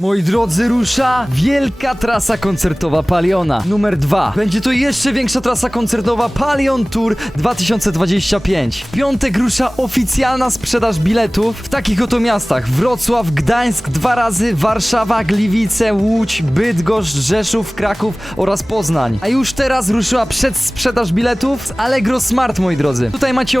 Moi drodzy, rusza wielka trasa koncertowa Paliona. Numer dwa. Będzie to jeszcze większa trasa koncertowa Palion Tour 2025. W piątek rusza oficjalna sprzedaż biletów w takich oto miastach. Wrocław, Gdańsk dwa razy, Warszawa, Gliwice, Łódź, Bydgoszcz, Rzeszów, Kraków oraz Poznań. A już teraz ruszyła przedsprzedaż biletów z Allegro Smart, moi drodzy. Tutaj macie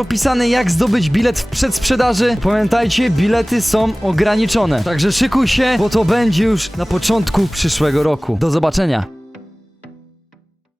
opisane jak zdobyć bilet w przedsprzedaży. Pamiętajcie, bilety są ograniczone. Także szykuj się, bo to będzie już na początku przyszłego roku. Do zobaczenia.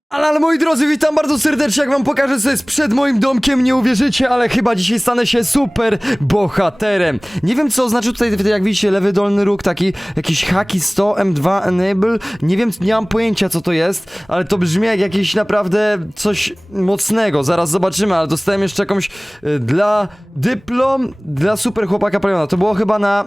Ale, ale moi drodzy, witam bardzo serdecznie, jak wam pokażę co jest przed moim domkiem, nie uwierzycie, ale chyba dzisiaj stanę się super bohaterem. Nie wiem co oznacza tutaj, jak widzicie, lewy dolny róg, taki jakiś haki 100 M2 Enable, nie wiem, nie mam pojęcia co to jest, ale to brzmi jak jakieś naprawdę coś mocnego, zaraz zobaczymy, ale dostałem jeszcze jakąś y, dla dyplom dla super chłopaka Paliona, to było chyba na,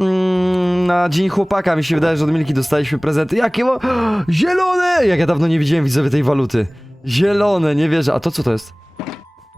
mm, na dzień chłopaka, mi się wydaje, że od Milki dostaliśmy prezenty, jakie mo- zielone, jak ja dawno nie widziałem widzowie tej waluty. Zielone, nie wierzę. A to co to jest?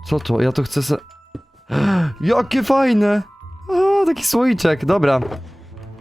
Co to? Ja to chcę se... Jakie fajne! O, taki słoiczek, dobra.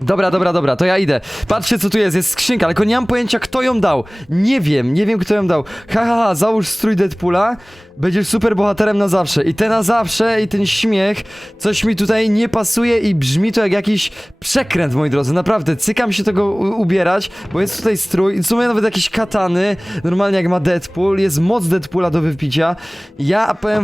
Dobra, dobra, dobra, to ja idę. Patrzcie co tu jest, jest skrzynka, tylko nie mam pojęcia kto ją dał. Nie wiem, nie wiem kto ją dał. Ha, ha, ha, załóż strój Deadpoola, będziesz super bohaterem na zawsze. I te na zawsze, i ten śmiech, coś mi tutaj nie pasuje i brzmi to jak jakiś przekręt, moi drodzy. Naprawdę, cykam się tego ubierać, bo jest tutaj strój i w sumie nawet jakieś katany, normalnie jak ma Deadpool, jest moc Deadpoola do wypicia. Ja powiem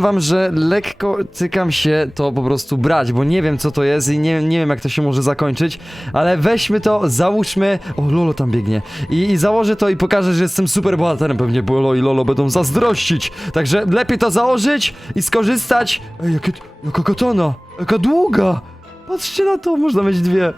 wam, że lekko cykam się to po prostu brać, bo nie wiem co to jest i nie, nie wiem jak to się może zakończyć, ale weźmy to, załóżmy... O, Lolo tam biegnie. I, I założę to i pokażę, że jestem super bohaterem. Pewnie Bolo i Lolo będą zazdrościć. Także lepiej to założyć i skorzystać. Ej, jakie, jaka katana, jaka długa. Patrzcie na to, można mieć dwie.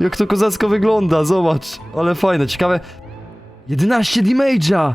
Jak to kozacko wygląda, zobacz. Ale fajne, ciekawe. 11 damage'a.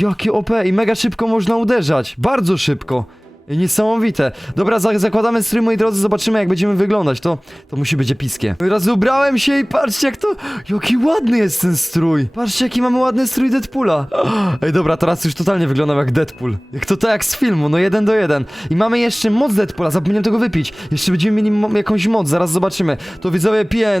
Jakie OP i mega szybko można uderzać. Bardzo szybko. Niesamowite. Dobra, za zakładamy strój, moi drodzy, zobaczymy jak będziemy wyglądać. To, to musi być epickie. Drodzy, ubrałem się i patrzcie jak to... Jaki ładny jest ten strój. Patrzcie jaki mamy ładny strój Deadpoola. Ej, dobra, teraz już totalnie wyglądam jak Deadpool. Jak to tak jak z filmu, no jeden do jeden. I mamy jeszcze moc Deadpoola, zapomniałem tego wypić. Jeszcze będziemy mieli mo- jakąś moc, zaraz zobaczymy. To widzowie piję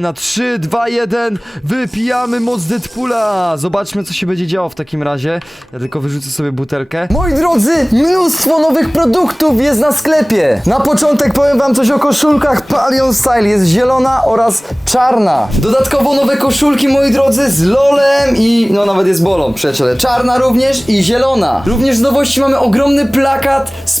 na 3, 2, 1. Wypijamy moc Deadpoola. Zobaczmy co się będzie działo w takim razie. Ja tylko wyrzucę sobie butelkę. Moi drodzy, mnóstwo nowych produktów jest na sklepie. Na początek powiem wam coś o koszulkach Palion Style. Jest zielona oraz czarna. Dodatkowo nowe koszulki, moi drodzy, z lolem i no nawet jest bolą, przyjaciele. Czarna również i zielona. Również z nowości mamy ogromny plakat z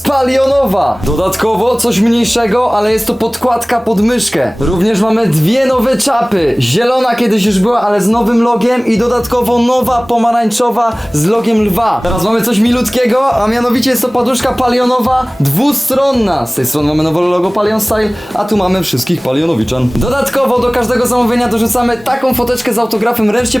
Palionowa. Dodatkowo coś mniejszego, ale jest to podkładka pod myszkę. Również mamy dwie nowe czapy. Zielona kiedyś już była, ale z nowym logiem i dodatkowo nowa pomarańczowa z logiem lwa. Teraz mamy coś milutkiego, a mianowicie jest to poduszka palionowa dwustronna. Z tej strony mamy nowe logo Palion Style, a tu mamy wszystkich palionowiczan. Dodatkowo do każdego zamówienia dorzucamy taką foteczkę z autografem ręcznie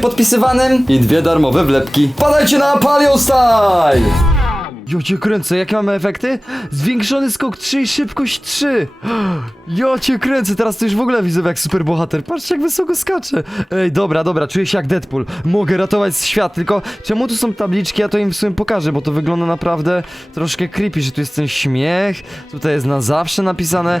podpisywanym i dwie darmowe wlepki. Padajcie na Palion Style! Jo cię kręcę, jakie mamy efekty? Zwiększony skok 3 i szybkość 3 Jo cię kręcę, teraz to już w ogóle widzę jak super bohater Patrzcie jak wysoko skacze. Ej, dobra, dobra, czuję się jak Deadpool. Mogę ratować świat, tylko czemu tu są tabliczki? Ja to im w sumie pokażę, bo to wygląda naprawdę troszkę creepy, że tu jest ten śmiech. Tutaj jest na zawsze napisane.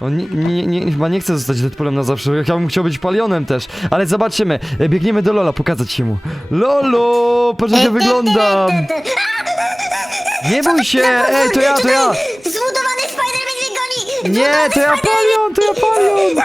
O, nie, nie, nie, Chyba nie chcę zostać Deadpoolem na zawsze, ja bym chciał być palionem też. Ale zobaczymy, E, biegniemy do Lola, pokazać się mu. Lolo, patrz jak ja wyglądam nie bój się! Ej, to ja, to ja! Zbudowany Spider-Man mnie goni! Nie, to ja palion, to ja palion!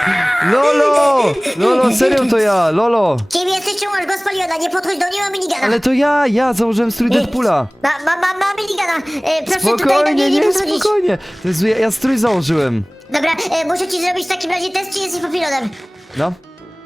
Lolo! Lolo, serio to ja, Lolo! Kim jesteś, czemu masz go spaliona? Nie podchodź do mnie, ma minigana! Ale to ja, ja założyłem strój Deadpoola! Ma, ma, ma, ma minigana! E, proszę tutaj Spokojnie, mnie nie nie, podchodzić! spokojnie! To jest, ja, ja strój założyłem. Dobra, e, muszę ci zrobić w takim razie test, czy jesteś papilonem. No,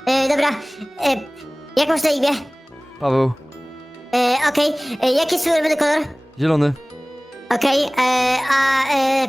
E, dobra, e, jak masz na imię? Paweł, E, okej, e, jaki jest twój ulubiony kolor? zielony. Okej, e, a e,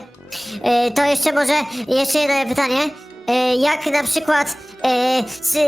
e, to jeszcze może, jeszcze jedno pytanie. E, jak na przykład, e,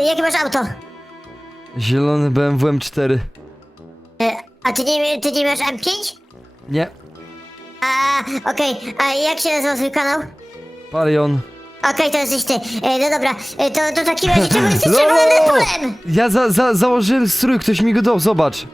jakie masz auto? Zielony BMW M4. E, a ty nie, ty nie masz M5? Nie, A, okej, a jak się nazywa twój kanał? palion. Okej, to jesteś ty. E, no dobra, e, to, to w takim razie czemu jesteś Lolo! czerwonym Deadpoolem? Ja za, za, założyłem strój, ktoś mi go dał, zobacz.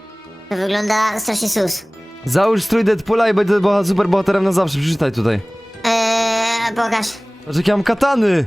To wygląda strasznie sus. Załóż strój Deadpoola i będę boha, super bohaterem na zawsze, przeczytaj tutaj. Eee, pokaż. Patrz jakie mam katany!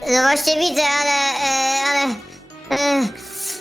No właśnie widzę, ale, e, ale... E,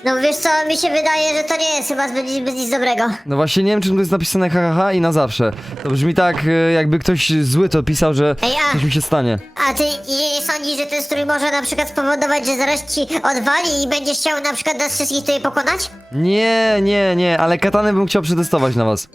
No wiesz co, mi się wydaje, że to nie jest chyba zbyt, zbyt nic dobrego. No właśnie nie wiem, czym to jest napisane hahaha i na zawsze. To brzmi tak, e, jakby ktoś zły to pisał, że Ej, a- coś mi się stanie. A ty nie, nie sądzisz, że ten strój może na przykład spowodować, że zaraz ci odwali i będziesz chciał na przykład nas wszystkich tutaj pokonać? Nie, nie, nie, ale katanę bym chciał przetestować na was.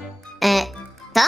E, co?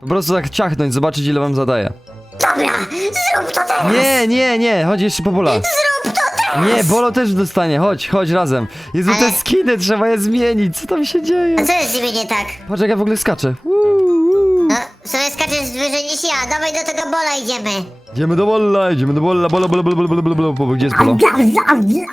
Po prostu tak ciachnąć, zobaczyć ile wam zadaje. Dobra, zrób to teraz! Nie, nie, nie, chodź jeszcze po Bola. Nie, Bolo też dostanie, chodź, chodź razem. Jezu, te Ale- skiny, trzeba je zmienić, co tam się dzieje? A co jest z nimi nie tak? Patrz jak ja w ogóle skaczę. Uuu. No, w sumie skaczesz wyżej niż ja, dawaj do tego bola idziemy. Idziemy do bolla, idziemy do bolla, bola, bola, bola, bola, bola, bola, bola, gdzie jest bola?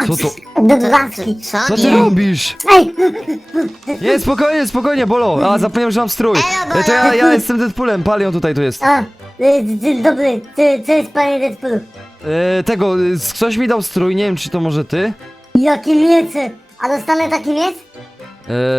Co to? Do co? Ty robisz? Ej, Nie, spokojnie, spokojnie, bolo. A, zapomniałem, że mam strój. Elo, E, To ja, ja jestem Deadpoolem, palion tutaj to jest. a, y, y, dobry, y, co, jest panie Deadpoolu? E, tego, y, ktoś mi dał strój, nie wiem czy to może ty? Jakie miecze? A dostanę taki miec?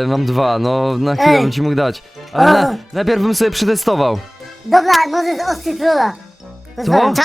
E, mam dwa, no na chwilę Ej. bym ci mógł dać. Ale na, najpierw bym sobie przetestował. Dobra, może z ostry trolla. Co? Co?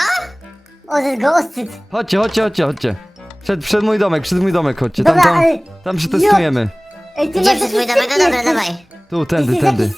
Możesz go ostrzyć. Chodźcie, chodźcie, chodźcie, chodźcie. Przed, przed mój domek, przed mój domek chodźcie, tam, Dobra, tam, ale... tam przetestujemy. Ej, ty Gdzie masz przez mój domek? No dobra, dawaj. Tu, tędy, Jesteś tędy.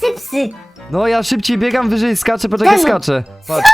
Sypsy. No ja szybciej biegam, wyżej skaczę, poczekaj, Czemu? skaczę. Patrz,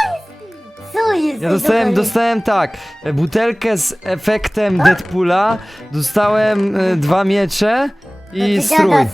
Co jest? ja Ej, dostałem, dobra, dostałem tak, e, butelkę z efektem Deadpoola, dostałem e, dwa miecze i ty strój. gadasz?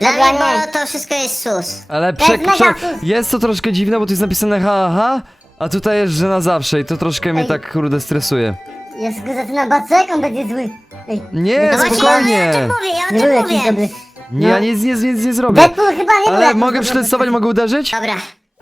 Dla Dobra, mnie nie. bolo to wszystko jest sus. Ale To jest prze, prze, mega sus. jest to troszkę dziwne, bo tu jest napisane ha, ha, a tutaj jest, że na zawsze i to troszkę mnie Ej. tak kurde stresuje. Ja się go zaczynam bać, co jak on będzie zły. Ej, Nie, No właśnie, spokojnie. ja o tym mówię, ja o nie był tym jakiś mówię. dobry. Nie, ja nic, nic, nic nie zrobię. Deadpool chyba nie był Ale jakiś mogę dobry. przetestować, mogę uderzyć? Dobra,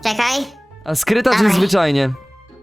czekaj. A skryta czy Dawaj. zwyczajnie?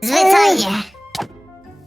Zwyczajnie.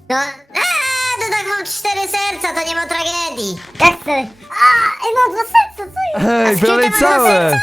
No, aaa, to tak mam cztery serca, to nie ma tragedii. Jak chcę? A, ej, mam dwa serca, co jest? Skryte prawie ma dwa całe! serca?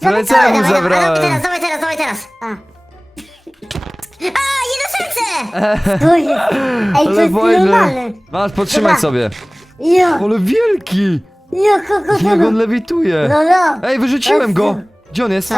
Prawie Dawaj, całe mu Dawaj, dawaj, dawaj zabrałem. teraz, dawaj teraz, dawaj teraz. A, A, jedno serce! co jest? Ej, to Ale jest normalne. Masz, potrzymaj Dobra. sobie. Jo, Ale wielki! kogo Jak to on lewituje. No, no. Ej, wyrzuciłem go! Gdzie on jest?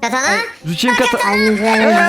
Katana? Rzuciłem kata... Ani żadnego.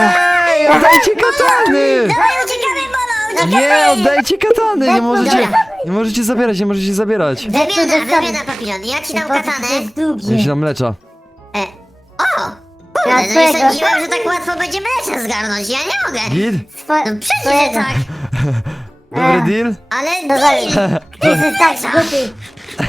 Ej, oddajcie katany! Dawaj, uciekamy, bolo, uciekamy! Nie, oddajcie katany! Nie możecie... Dobra. Nie możecie zabierać, nie możecie zabierać. Wymiana, wymiana papilon. Ja ci dam To katanę. jest Ja długie. się tam mlecza. Kurde, no nie sądziłem, że tak łatwo będzie mlecza zgarnąć. Ja nie mogę. Swo- No przecież, że swojego. tak. Dobry deal? Ale No dalej. deal. Ty jesteś tak głupi.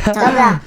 Dobra.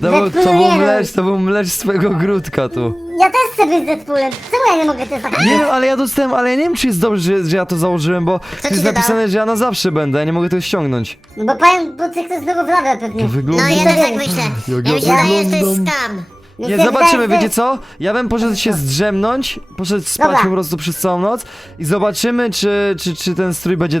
To był, to był mlecz, to był mlecz swojego grudka tu. Ja też chcę być Deadpoolem. Czemu ja nie mogę też tak? Nie wiem, ale ja dostałem, ale ja nie wiem czy jest dobrze, że, że ja to założyłem, bo tu jest dodał? napisane, że ja na zawsze będę, ja nie mogę tego ściągnąć. No bo powiem, bo ty ktoś znowu wlawia pewnie. To wygląda... No ja też tak myślę. Ja ja mi się wydaje, że to jest wyglądam. skam. Nie, zobaczymy, wiecie co? Ja bym poszedł się zdrzemnąć, poszedł spać Dobra. po prostu przez całą noc i zobaczymy, czy, czy, czy ten strój będzie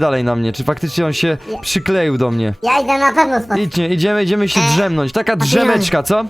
dalej na mnie, czy faktycznie on się przykleił do mnie. Ja idę na pewno spać. Idźcie, idziemy, idziemy się E, drzemnąć. Taka drzemeczka, co?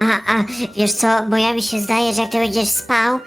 A, a, wiesz co, bo ja mi się zdaje, że jak ty będziesz spał,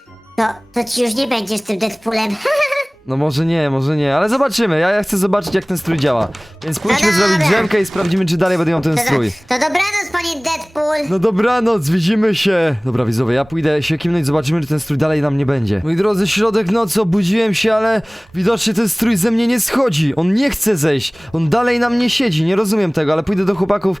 to, to ci już nie będziesz tym Deadpoolem. No może nie, może nie, ale zobaczymy. Ja, ja chcę zobaczyć, jak ten strój działa. Więc pójdźmy No zrobić dobra. drzemkę i sprawdzimy, czy dalej będę miał ten To, do, strój. to dobranoc, panie Deadpool. No dobranoc, widzimy się! Dobra widzowie, ja pójdę się kimnąć, zobaczymy czy ten strój dalej nam nie będzie. Moi drodzy, środek nocy, obudziłem się, ale widocznie ten strój ze mnie nie schodzi. On nie chce zejść, on dalej na mnie siedzi, nie rozumiem tego, ale pójdę do chłopaków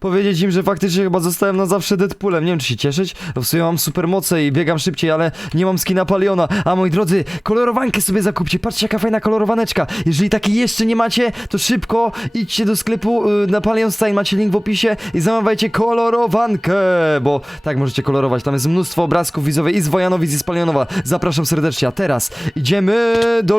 powiedzieć im, że faktycznie chyba zostałem na zawsze Deadpoolem. Nie wiem czy się cieszyć, bo w sumie mam supermoce i biegam szybciej, ale nie mam skina Paliona. A moi drodzy, kolorowankę sobie zakupcie, patrzcie jaka fajna kolorowaneczka. Jeżeli takiej jeszcze nie macie, to szybko idźcie do sklepu y, na Palion Style, macie link w opisie i zamawiajcie kolorowankę, bo tak możecie kolorować. Tam jest mnóstwo obrazków widzowie i z Wojanowic i z Palionowa. Zapraszam serdecznie, a teraz idziemy do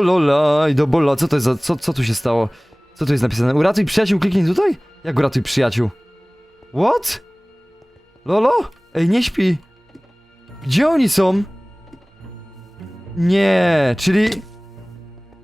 Lola i do Bola. Co to jest za, co, co tu się stało? Co tu jest napisane? Uratuj przyjaciół, kliknij tutaj? Jak uratuj przyjaciół? What? Lolo? Ej, nie śpi. Gdzie oni są? Nie, czyli...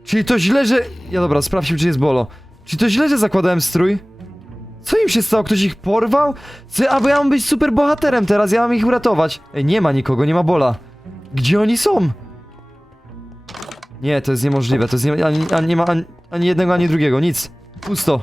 Czyli to źle, że... Ja dobra, sprawdźmy, czy jest Bolo. Czy to źle, że zakładałem strój? Co im się stało? Ktoś ich porwał? Co, a bo ja mam być super bohaterem teraz, ja mam ich uratować. Ej, nie ma nikogo, nie ma Bola. Gdzie oni są? Nie, to jest niemożliwe, to jest nie, ani, ani, nie ma ani, ani jednego, ani drugiego, nic. Pusto.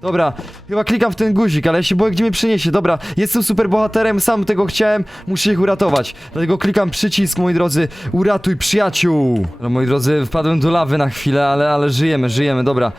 Dobra, chyba klikam w ten guzik, ale ja się boję, gdzie mnie przyniesie. Dobra, jestem super bohaterem, sam tego chciałem, muszę ich uratować. Dlatego klikam przycisk, moi drodzy, uratuj przyjaciół. No, moi drodzy, wpadłem do lawy na chwilę, ale, ale żyjemy, żyjemy, dobra.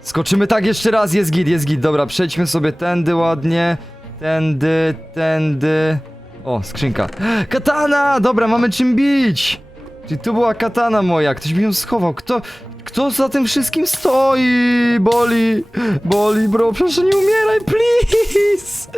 Skoczymy tak jeszcze raz, jest git, jest git. Dobra, przejdźmy sobie tędy ładnie. Tędy, tędy. O, skrzynka. Katana! Dobra, mamy czym bić! Czyli tu była katana moja, ktoś mi ją schował. Kto, kto za tym wszystkim stoi? Boli, boli, bro, proszę nie umieraj, please!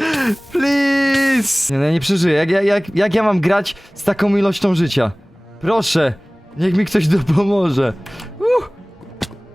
Please! Nie, no ja nie przeżyję. Jak, jak, jak, ja mam grać z taką ilością życia? Proszę, niech mi ktoś dopomoże. Uh.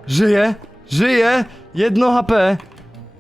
Żyję, żyję, jedno HP.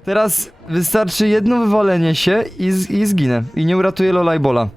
Teraz wystarczy jedno wywalenie się i, z, i zginę. I nie uratuję Lola i Bola.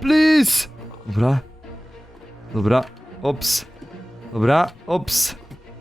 Please! Dobra. Dobra. Ops. Dobra. Ops.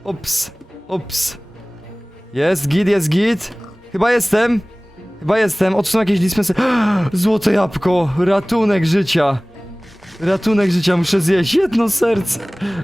Ops. Ops. Jest git, jest git. Chyba jestem. Chyba jestem. Odsunę jakieś dispensy. Złote jabłko. Ratunek życia. Ratunek życia muszę zjeść. Jedno serce.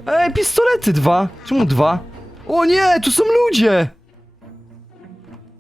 Ej, pistolety dwa. Czemu dwa? O nie, tu są ludzie.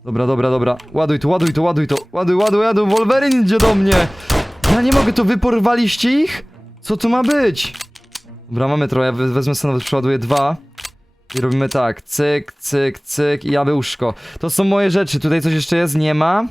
Dobra, dobra, dobra. Ładuj to, ładuj to, ładuj to. Ładuj, ładuj, ładuj. Wolverine idzie do mnie. Ja nie mogę, to wy porwaliście ich? Co to ma być? Dobra, mamy trochę. Ja we- wezmę sobie nawet przeładuję dwa. I robimy tak. Cyk, cyk, cyk i łóżko. To są moje rzeczy. Tutaj coś jeszcze jest? Nie ma.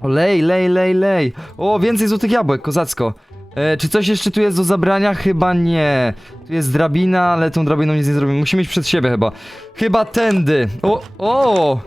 O, lej, lej, lej, lej. O, więcej złotych jabłek, kozacko. E, czy coś jeszcze tu jest do zabrania? Chyba nie. Tu jest drabina, ale tą drabiną nic nie zrobimy. Musimy iść przed siebie chyba. Chyba tędy. O, o!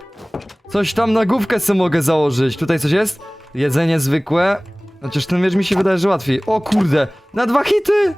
Coś tam na główkę sobie mogę założyć. Tutaj coś jest? Jedzenie zwykłe. Chociaż ten miecz mi się wydaje, że łatwiej. O kurde! Na dwa hity!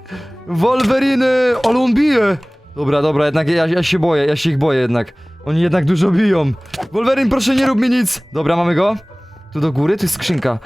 Wolveriny! Ale on bije! Dobra, dobra, jednak ja, ja się boję, ja się ich boję jednak. Oni jednak dużo biją. Wolverine, proszę nie rób mi nic! Dobra, mamy go. Tu do góry, to jest skrzynka.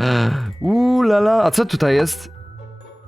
Uuu, lala. A co tutaj jest?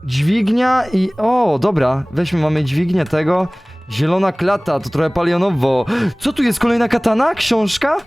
Dźwignia i... O, dobra. Weźmy, mamy dźwignię tego. Zielona klata, to trochę palionowo. Co tu jest? Kolejna katana? Książka?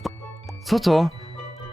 Co to?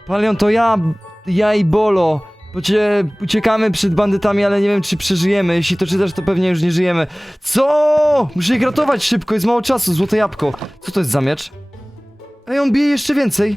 Palion to ja, ja i Bolo. Ucie, uciekamy przed bandytami, ale nie wiem czy przeżyjemy. Jeśli to czytasz, to pewnie już nie żyjemy. Co? Muszę ich ratować szybko, jest mało czasu, złote jabłko. Co to jest za miecz? Ej, on bije jeszcze więcej.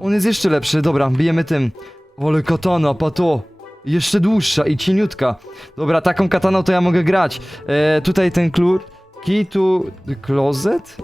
On jest jeszcze lepszy, dobra, bijemy tym. Ale katana, pato. Jeszcze dłuższa i cieniutka. Dobra, taką kataną to ja mogę grać. E, tutaj ten klucz. Key to the closet?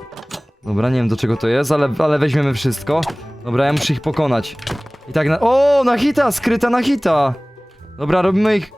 Dobra, nie wiem do czego to jest, ale, ale weźmiemy wszystko. Dobra, ja muszę ich pokonać. I tak na... O, na hita! Skryta na hita! Dobra, robimy ich...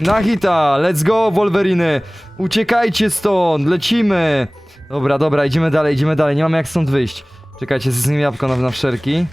Na hita! Let's go, Wolveriny! Uciekajcie stąd! Lecimy! Dobra, dobra, idziemy dalej, idziemy dalej. Nie mamy jak stąd wyjść. Czekajcie, z nim jabłko na, na wszelki.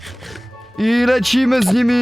I lecimy z nimi!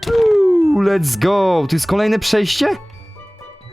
Puu, let's go! Tu jest kolejne przejście?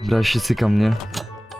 Dobra, się cykam, nie?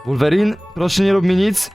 Wolverine, proszę nie rób mi nic.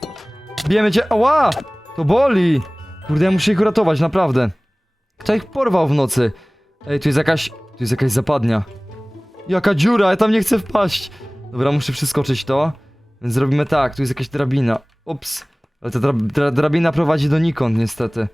Bijemy cię. Ała! To boli! Kurde, ja muszę ich uratować, naprawdę. Kto ich porwał w nocy? Ej, tu jest jakaś... Tu jest jakaś zapadnia. Jaka dziura, ja tam nie chcę wpaść. Dobra, muszę przeskoczyć to. Więc zrobimy tak, tu jest jakaś drabina. Ups. Ale ta dra dra drabina prowadzi donikąd, niestety.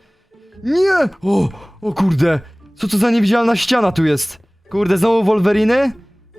Nie! O! O kurde! Co to za niewidzialna ściana tu jest? Kurde, znowu Wolveriny?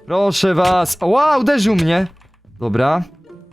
Proszę was. Ła, uderzył mnie! Dobra.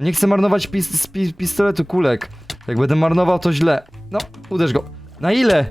Nie chcę marnować pis z pi pistoletu kulek. Jak będę marnował, to źle. No, uderz go. Na ile?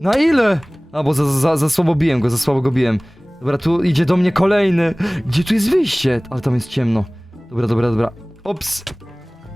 Na ile? A, bo za, za, za słabo biłem go, za słabo go biłem. Dobra, tu idzie do mnie kolejny. Gdzie tu jest wyjście? Ale tam jest ciemno. Dobra, dobra, dobra. Ops.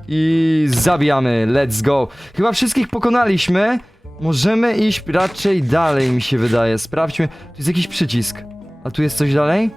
I zabijamy. Let's go. Chyba wszystkich pokonaliśmy. Możemy iść raczej dalej, mi się wydaje. Sprawdźmy. Tu jest jakiś przycisk. A tu jest coś dalej?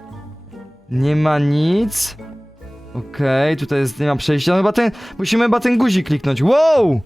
Nie ma nic. Okej, tutaj jest, nie ma przejścia. No chyba ten, musimy chyba ten guzik kliknąć. Wow!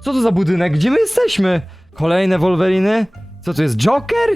Co to za budynek? Gdzie my jesteśmy? Kolejne Wolveriny? Co to jest, Joker?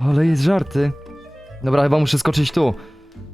Ale jest żarty. Dobra, chyba muszę skoczyć tu.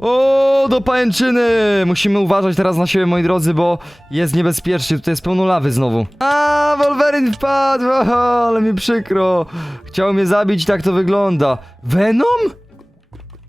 O, do pajęczyny! Musimy uważać teraz na siebie, moi drodzy, bo jest niebezpiecznie. Tutaj jest pełno lawy znowu. A, Wolverine wpadł! O, ale mi przykro. Chciał mnie zabić, tak to wygląda. Venom?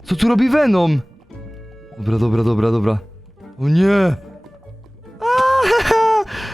Co tu robi Venom? Dobra, dobra, dobra, dobra. O nie!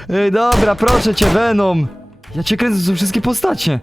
Ej, dobra, proszę cię, Venom! Ja cię kręcę, są wszystkie postacie.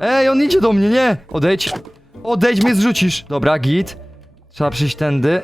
Ej, on idzie do mnie, nie! Odejdź! Odejdź, mnie zrzucisz! Dobra, git. Trzeba przyjść tędy.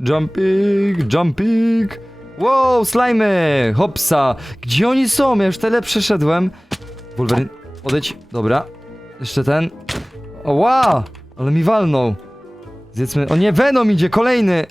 Jumping, jumping. Wow, slimy! Hopsa! Gdzie oni są? Ja już tyle przeszedłem. Wolverine, odejdź. Dobra. Jeszcze ten. O, wow! Ale mi walnął. Zjedzmy. O nie, Venom idzie, kolejny!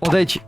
Odejdź.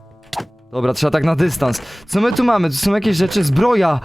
Dobra, trzeba tak na dystans. Co my tu mamy? Tu są jakieś rzeczy. Zbroja!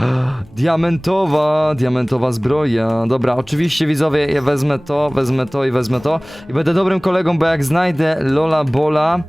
Diamentowa, diamentowa zbroja. Dobra, oczywiście widzowie, ja wezmę to, wezmę to i wezmę to. I będę dobrym kolegą, bo jak znajdę Lola Bola,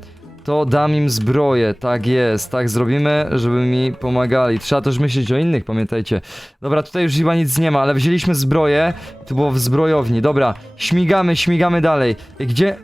to dam im zbroję. Tak jest, tak zrobimy, żeby mi pomagali. Trzeba też myśleć o innych, pamiętajcie. Dobra, tutaj już chyba nic nie ma, ale wzięliśmy zbroję. To było w zbrojowni. Dobra, śmigamy, śmigamy dalej. Gdzie?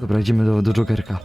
Dobra, idziemy do, do Jokerka.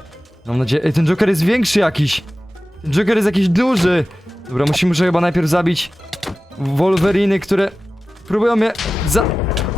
Mam nadzieję... Ej, ten Joker jest większy jakiś. Ten Joker jest jakiś duży. Dobra, musimy już chyba najpierw zabić Wolveriny, które próbują mnie za...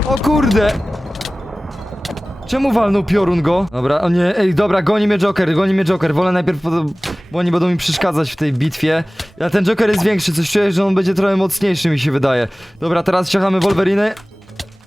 O kurde! Czemu walnął piorun go? Dobra, o nie, ej, dobra, goni mnie Joker, goni mnie Joker. Wolę najpierw, bo oni będą mi przeszkadzać w tej bitwie. A ten Joker jest większy, coś czuję, że on będzie trochę mocniejszy, mi się wydaje. Dobra, teraz ciachamy Wolveriny.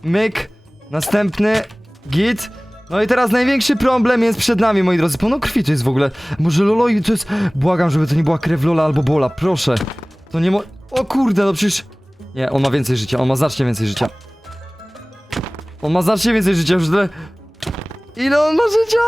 Myk. Następny. Git. No i teraz największy problem jest przed nami, moi drodzy. Pełno krwi to jest w ogóle. Może Lolo i to jest... Błagam, żeby to nie była krew Lola albo Bola, proszę. To nie mo... O kurde, no przecież... Nie, on ma więcej życia, on ma znacznie więcej życia. On ma znacznie więcej życia, już tyle... Ile on ma życia?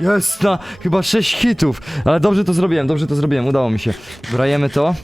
Jest na chyba 6 hitów. Ale dobrze to zrobiłem, dobrze to zrobiłem, udało mi się. Brajemy to.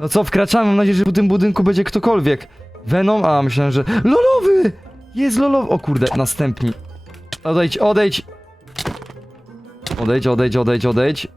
No co, wkraczamy, mam nadzieję, że w tym budynku będzie ktokolwiek. Venom? A, myślałem, że... Lolowy! Jest lolowy! O kurde, następni. Odejdź, odejdź! Odejdź, odejdź, odejdź, odejdź.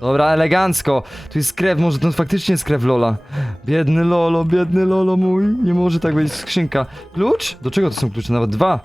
Dobra, elegancko. Tu jest krew, może to faktycznie jest krew Lola. Biedny Lolo, biedny Lolo mój. Nie może tak być skrzynka. Klucz? Do czego to są klucze? Nawet dwa.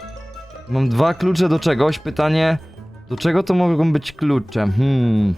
Mam dwa klucze do czegoś. Pytanie, do czego to mogą być klucze? Hmm.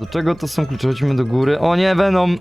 Do czego to są klucze? Chodźmy do góry. O nie, Venom!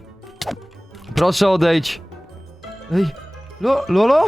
Proszę odejdź. Ej, Lo, Lolo?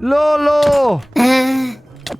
Lolo!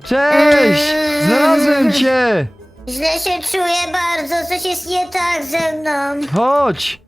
Cześć! Znalazłem cię! Źle się czuję bardzo, coś jest nie tak ze mną. Chodź!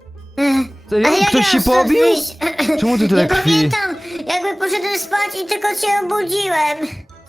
Ej, Ale ktoś się stąd pobił? wyjść. Czemu tu tyle Nie krwi? pamiętam, jakby poszedłem spać i tylko się obudziłem.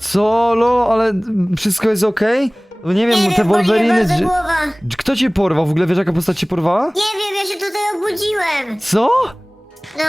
Co, Lo? Ale wszystko jest okej? Bo nie wiem, Nie te wiem, boli mnie Wolveriny... bardzo dż- głowa. dż- Kto cię porwał? W ogóle wiesz jaka postać cię porwała? Nie wiem, ja się tutaj obudziłem. Co? No,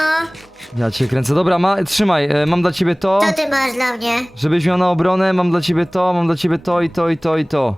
Ja cię kręcę. Dobra, ma, trzymaj, e, mam dla ciebie to, co ty masz dla mnie? żebyś miał na obronę, mam dla ciebie to, mam dla ciebie to i to i to i to.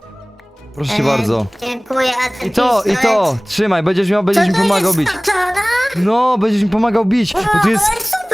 Proszę cię bardzo. Dziękuję, a ten I to, i to, trzymaj, będziesz miał, będziesz mi to pomagał jest bić. katana? No, będziesz mi pomagał bić, bo tu jest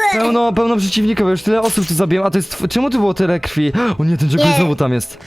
super! pełno, pełno przeciwników, już tyle osób tu zabiłem, a to jest, tw- czemu tu było tyle krwi? O nie, ten Joker Nie. znowu tam jest.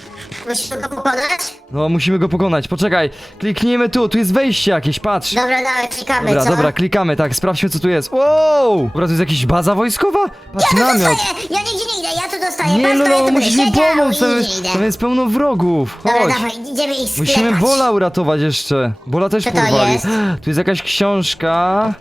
Musimy go pokonać? No, musimy go pokonać, poczekaj, kliknijmy tu, tu jest wejście jakieś, patrz. Dobra, dawaj, klikamy, Dobra, co? dobra, klikamy, tak, sprawdźmy co tu jest. Wow! Dobra, to jest jakaś baza wojskowa? Patrz, Ja tu namiot. dostaję! Ja nigdzie nie idę, ja tu dostaję. Nie, Patrz, no, to ja no, tu musisz będę mi siedział pomóc, i tam nigdzie jest, nie tam idę. jest pełno wrogów, Dobra, chodź. dawaj, idziemy ich sklepać. Musimy Bola uratować jeszcze. Bola też Co to porwali. jest? Tu jest jakaś książka.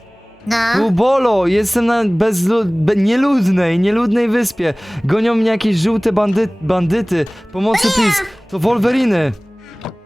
No. Tu Bolo, jestem na bezlu... be... nieludnej, nieludnej wyspie. Gonią mnie jakieś żółte bandy... bandyty. Pomocy please. To Wolveriny.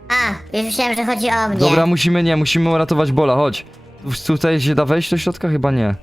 A, już myślałem, że chodzi o mnie. Dobra, musimy, nie, musimy uratować Bola, chodź. Tu- Tutaj się da wejść do środka? Chyba nie.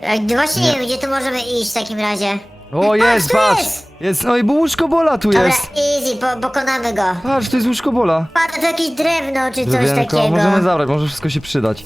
E, Właśnie nie wiem, gdzie tu możemy iść w takim razie. O, jest, tu patrz! jest! Jest, no i bo łóżko Bola tu Dobra, jest. easy, po, pokonamy go. Patrz, to jest łóżko Bola. Patrz, to jakieś drewno czy coś Drewienko, takiego. możemy zabrać, może wszystko się przydać.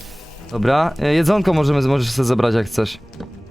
Dobra, e, jedzonko możemy, możesz sobie zabrać jak chcesz.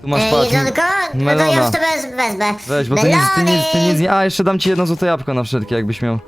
Tu masz E, patrz. jedzonko? No to melona. ja już to wez, wezmę. Weź, bo ty nie, ty, nie, ty nie Melony! zje... A, jeszcze dam ci jedno złote jabłko na wszelkie, jakbyś miał.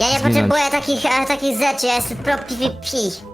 Ja nie zwinąć. potrzebuję takich, e, takich rzeczy, ja jestem pro PvP.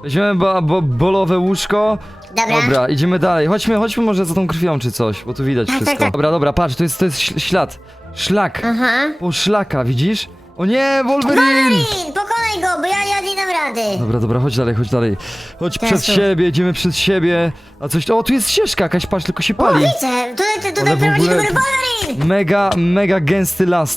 Weźmiemy bo, bo, bolowe łóżko. Dobra. Dobra, idziemy dalej. Chodźmy, chodźmy może za tą krwią czy coś, bo tu widać Tak, wszystko. tak, tak. Dobra, dobra, patrz, to jest, to jest śl- ślad. Szlak. Aha. Po szlaka, widzisz? O nie, Wolverine! Wolverine, pokonaj go, bo ja, ja nie dam rady. Dobra, dobra, chodź dalej, chodź dalej. Chodź Teraz przed tu. siebie, idziemy przed siebie. A coś... O, tu jest ścieżka jakaś, patrz, tylko się O, pali. widzę, tutaj, tutaj, Ale tutaj w prowadzi ogóle- góry Wolverine. Mega, mega gęsty las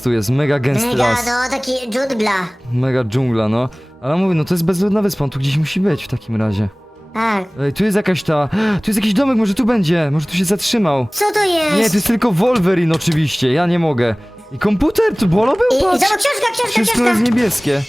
tu jest, mega gęsty Mega, las. no, taki dżungla. Mega dżungla, no. Ale mówię, no to jest bezludna wyspa, on tu gdzieś musi być w takim razie. Tak. Ej, tu jest jakaś ta... Tu jest jakiś domek, może tu będzie, może tu się zatrzymał. Co to jest? Nie, to jest tylko Wolverine oczywiście, ja nie mogę. I komputer, tu Bolo był, I, i patrz! zobacz, książka, książka, Wszystko książka. jest niebieskie.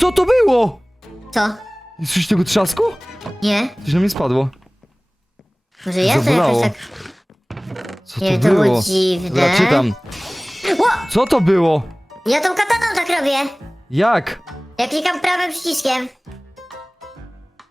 Co to było? Co? Coś tego trzasku? Nie? Coś na mnie spadło. Może ja to Zabolało. jakoś tak... Co Nie, to to było było? dziwne. Dobra, czytam. Ło! Co to było? Ja tą kataną tak robię. Jak? Ja klikam prawym przyciskiem.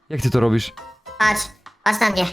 Jak ty to robisz? Patrz, patrz na mnie.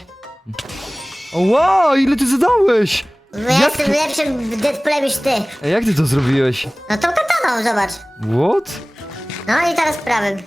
O, wow, ile ty zadałeś? Bo ja Jak jestem ty- lepszym Deadpoolem niż ty. Ej, jak ty to zrobiłeś? No tą kataną, zobacz. What? No i teraz prawym.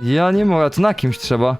Ja nie mogę, a to na kimś trzeba.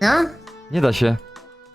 No? Nie da się.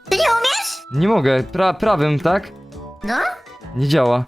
Ty nie umiesz? Nie mogę, pra prawym, tak? No? Nie działa.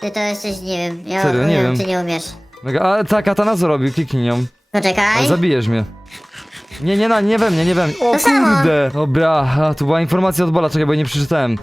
Ty to jesteś, nie wiem, ja Serio, nie wiem. ty nie umiesz. Mega, a ta katana co robi? Kliknij nią. Poczekaj. Ale zabijesz mnie. Nie, nie, na, nie we mnie, nie we mnie. O To samo. kurde! Dobra, a, tu była informacja od Bola, czekaj, bo jej nie przeczytałem.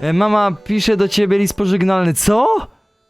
E, Mama pisze do ciebie list pożegnalny. Co?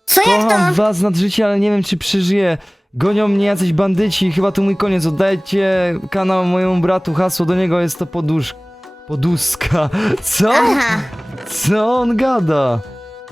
Co jak Kocham to? was nad życie, ale nie wiem czy przeżyję. Gonią mnie jacyś bandyci, chyba to mój koniec. Oddajcie kanał mojemu bratu, hasło do niego jest to podusz... Poduska. Co? Aha. Co on gada?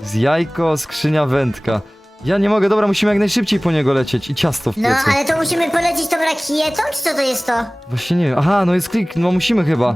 Z jajko, skrzynia, wędka. Ja nie mogę, dobra, musimy jak najszybciej po niego lecieć i ciasto w No, piecu. ale to musimy polecić tą rakietą, czy co to jest to? Właśnie nie wiem. Aha, no jest klik, no musimy chyba.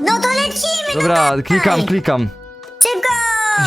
No to lecimy! Dobra, no klikam, dawaj. klikam. Szybko!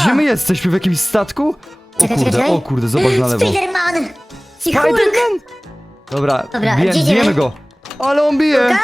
Gdzie my jesteśmy? W jakimś statku? O Czekaj, kurde, czekaj. o kurde, zobacz na lewo. Spiderman! I Hulk! Spiderman! Dobra, Dobra, gdzie idziemy? bijemy go. Ale on bije!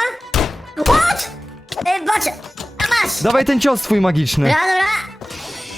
What? E, Bocze! A masz! Dawaj ten cios twój magiczny. Dobra, dobra.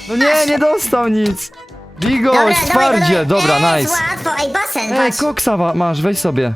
No nie, nie dostał nic. Bij go, Dobra, dawaj, twardzie. dawaj. Dobra, Ej, nice. łatwo. Ej, basen, Ej, patrz. koksa wa- masz, weź sobie.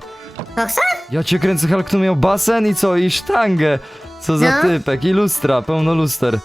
Koksa? Ja cię kręcę, Hulk tu miał basen i co? I sztangę. Co za No. typek. I lustra, pełno luster.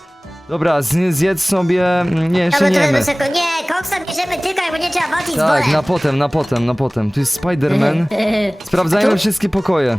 Dobra, z- zjedz sobie... mm, Nie, jeszcze Dobra, to nie jest jemy. wysoko. Nie, koksa bierzemy tylko, jak będzie trzeba walczyć z Tak, bolem. na potem, na potem, na potem. Tu jest Spider-Man. Sprawdzajmy A wszystkie pokoje.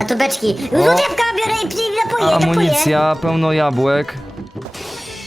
A tu beczki. Złodziewka biorę i pij napoję, napoję. Amunicja, pełno jabłek.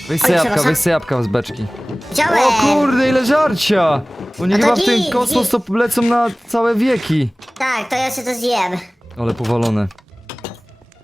Weź se Oj, jabłka, przepraszam. weź se jabłka z beczki. Wziąłem. O kurde, ile żarcia! Oni to chyba w ten git, kosmos to lecą na całe wieki. Tak, to ja sobie to zjem. Ale powalone.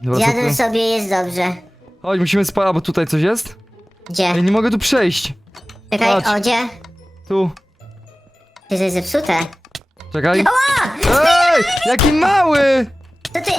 Dobra, co Zjadłem tu? sobie, jest dobrze. Chodź, musimy spać, bo tutaj coś jest? Gdzie? Ja nie mogę tu przejść. Czekaj, patrz. o, gdzie? Tu, Ty, to jest zepsute. czekaj. Ała! Ej, jaki mały! To ty!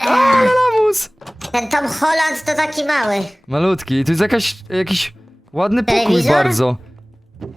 Ale lamus! Ten Tom Holland to taki mały. Malutki, tu jest jakaś, jakiś ładny pokój Telewizor? bardzo.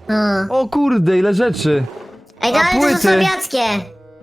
Hmm. O kurde, ile rzeczy. Ej, no A ale to płyty? są.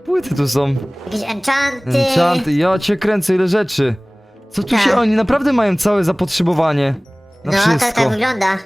Płyty tu są. Jakieś enchanty. Enchanty, ja cię kręcę, ile rzeczy. Co tu Tak. się, oni naprawdę mają całe zapotrzebowanie. Na No, tak, wszystko. tak wygląda.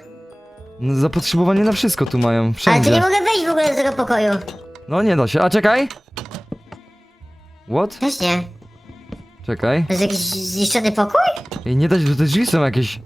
No, zapotrzebowanie na wszystko tu mają, Ale tu wszędzie. nie mogę wejść w ogóle do tego pokoju. No nie da się, a czekaj. What? Też nie. Czekaj. To jest jakiś zniszczony pokój? Ej, nie da się, tu te drzwi są jakieś...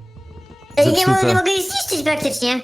Ej, nie, mo- Zepsute. nie mogę ich zniszczyć praktycznie.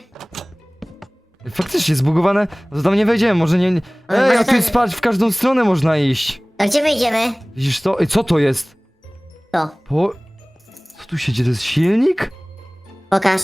Faktycznie zbugowane, no to tam nie wejdziemy, może nie... Ale Ej, może a tu jest, patrz, w każdą stronę można iść. A gdzie my idziemy? Widzisz to? Ej, co to jest? To. Po... Co tu się dzieje, to jest silnik? Pokaż.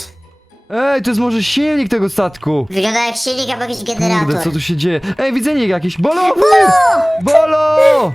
Ej, to jest może silnik tego statku. Wygląda jak silnik albo jakiś generator. Kurde, co tu się dzieje? Ej, widzenie jakieś. Bolo! Bolo! Bolo!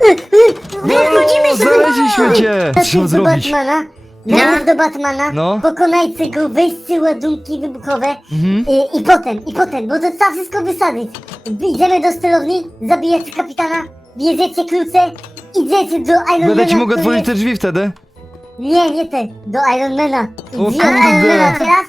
Znaleźliśmy cię! Co trzeba do zrobić? Batmana. Najpierw do Batmana, No. pokonajcie go, weźcie ładunki wybuchowe Mhm. i, i potem, i potem, bo to trzeba wszystko wysadzić. Idziemy do stelowni, zabijacie kapitana, bierzecie klucze, idziecie do Ironmana, Będę ci mógł który otworzyć te drzwi wtedy? Nie, nie te, do Ironmana. O Idziecie do kurde. Ironmana teraz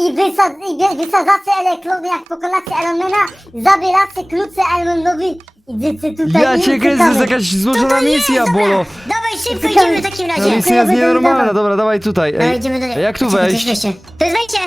i, wysad, i wy- wysadzacie elektrony, jak pokonacie Ironmana, zabieracie klucze Ironmanowi, idziecie tutaj Ja i cię kręcę, to jest jakaś złożona misja, Bolo! Dawaj szybko, idziemy w takim Ta razie. misja jest nienormalna, dobra, dawaj tutaj. Ej, idziemy do a jak tu Czekaj, wejść? To jest wejście. To jest wejście!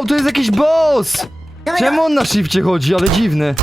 O, tu jest jakiś boss! Dawaj, Czemu on na shifcie chodzi, ale dziwny.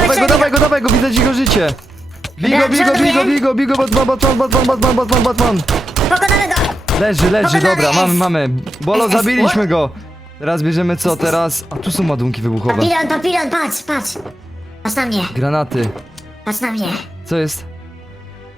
Dawaj, go, dawaj, go, dawaj go, widać jego życie. Bigo, bigo, bigo, bigo, bigo, Batman, Batman, Batman, Batman, Batman, Batman. Pokonamy go! Leży, leży, Pokonany dobra, mamy, mamy. Bolo, zabiliśmy go. Teraz bierzemy co teraz? A tu są ładunki wybuchowe. Papilon, papilon, patrz, patrz! Patrz na mnie, Granaty. patrz na mnie. Co jest?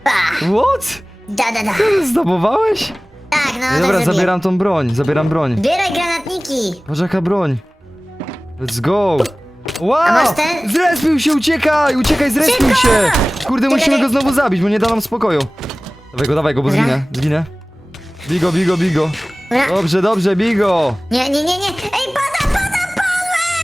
Bah, What? da, da, da. Zdobowałeś? Tak, no, dobra, tak zrobię. zabieram tą broń, zabieram broń. Zbieraj granatniki! Patrz jaka broń. Let's go. Wow! Masz ten? Zrespił się, uciekaj! Uciekaj, zrespił się! Kurde, Czekaj, musimy go czekaj. znowu zabić, bo nie da nam spokoju. Dawaj go, dawaj go, bo Dobra. zginę, zginę. Bigo, bigo, bigo. Dobra. Dobrze, dobrze, bigo! Nie, nie, nie, nie! Ej, pada, pada!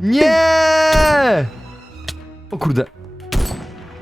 Nie! O kurde.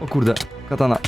O kurde, katana.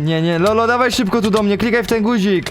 Nie, nie, Lolo, dawaj szybko tu do mnie, klikaj w ten guzik.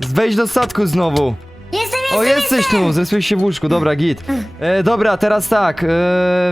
Wejdź do statku znowu. O, jesteś tu, zrespiłeś się w łóżku, dobra, git. E, dobra, teraz tak, e,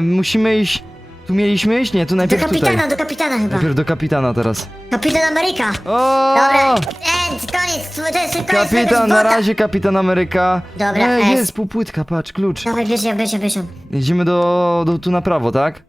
musimy iść... Tu mieliśmy iść? Nie, tu Do najpierw kapitana, tutaj. do kapitana chyba. Najpierw do kapitana teraz. Kapitan Ameryka. O! Dobra, end, koniec, to jest koniec Kapitan, na razie kapitan Ameryka. Dobra, S. jest półpłytka, patrz, klucz. Dawaj, bierz ją, bierz ją, bierz ją. Idziemy do, do tu na prawo, tak?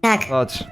Tak. Patrz.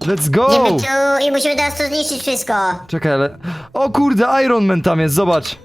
Let's go! Tu i musimy teraz to zniszczyć wszystko. Czekaj, ale... O kurde, Iron Man tam jest, zobacz.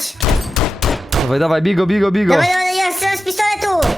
Pokonać! Dawaj, dawaj, bigo, bigo, bigo. Dawaj, dawaj, ja strzelam z pistoletu!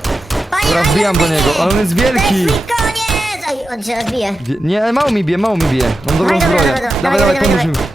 Panie Dobra, wbijam do niego, ale on jest To wielki. jest mój koniec! Oj, on się rozbije. Wie- Nie, mało mi bije, mało mi bije. Mam dobrą Dawaj, zbroję. dawaj, Dawaj, dawaj, dawaj, dawaj, pomóż mi. dawaj.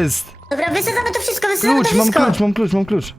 Jest! Dobra, wysadzamy to wszystko, wysadzamy Klucz, to mam wszystko. klucz, mam klucz, mam klucz.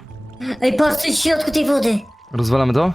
Ej, patrz, coś w środku tej wody. Rozwalamy to?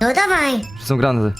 No dawaj. Czy są granaty?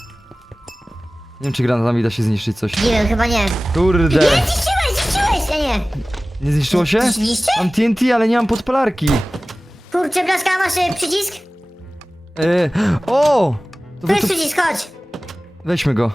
Nie wiem, czy granatami da się zniszczyć coś. Nie wiem, chyba nie. Kurde. Nie, zniszczyłeś, zniszczyłeś! Ja nie. Nie zniszczyło się? Zniszczy? Mam TNT, ale nie mam podpalarki. Kurczę, Blaszka, masz e, przycisk? E, o! To, Tu wy jest tu, przycisk, chodź. weźmy go.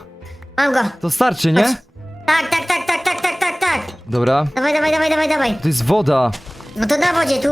Mam go. To starczy, nie? Tak, tak, tak, tak, tak, tak, tak, tak. Dobra. Dawaj, dawaj, dawaj, dawaj, dawaj. To jest woda. No to na wodzie tu.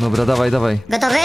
Dobra, dawaj, dawaj. Gotowy?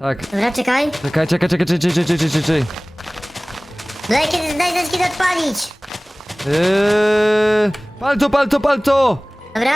Tak. Dobra, czekaj. Czekaj, czekaj, czekaj, czekaj, czekaj, czekaj, czekaj, czekaj. Daj kiedy, daj daj kiedy odpalić. Eee, palto, palto, palto! Dobra.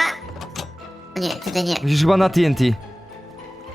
O Nie, tutaj nie. Musisz chyba na TNT.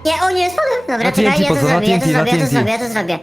Nie, o nie, spadłem. Dobra, Na czekaj, TNT ja to? Na zrobię, ja to TNT, zrobię, ja to zrobię, ja to zrobię.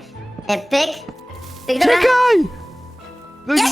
E, pyk. Pyk, dobra. Czekaj! No gdzie?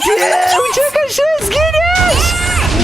Uciekaj się, zginiesz!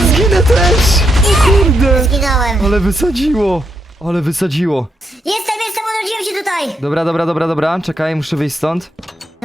Zginę też! O kurde! Zginąłem. Ale wysadziło! Ale wysadziło. Jestem, jestem, urodziłem się tutaj. Dobra, dobra, dobra, dobra, czekaj, muszę wyjść stąd.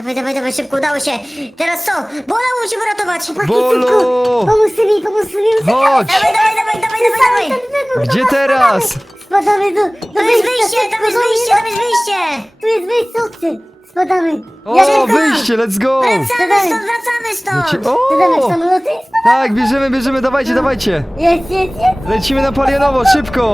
Dawaj, dawaj, dawaj, szybko, udało się. Teraz co? Bola musimy uratować. Bolo! Pomóż mi, pomóż mi, Chodź! Dawaj, dawaj, dawaj, dawaj, dawaj, dawaj. Gdzie teraz? Spadamy do, do To jest wyjście, tam jest wyjście, tam jest wyjście. Tu jest wyjście, chodźcie. Spadamy. O, wyjście, let's go! Wracamy Dawaj. stąd, wracamy stąd. Spadamy w O! samoloty? Tak, bierzemy, bierzemy, dawajcie, dawajcie! Jest, jest, jest. Lecimy na Palionowo, szybko!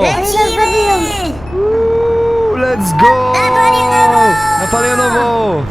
Lecimy. Uuu, let's go! Na Palionowo!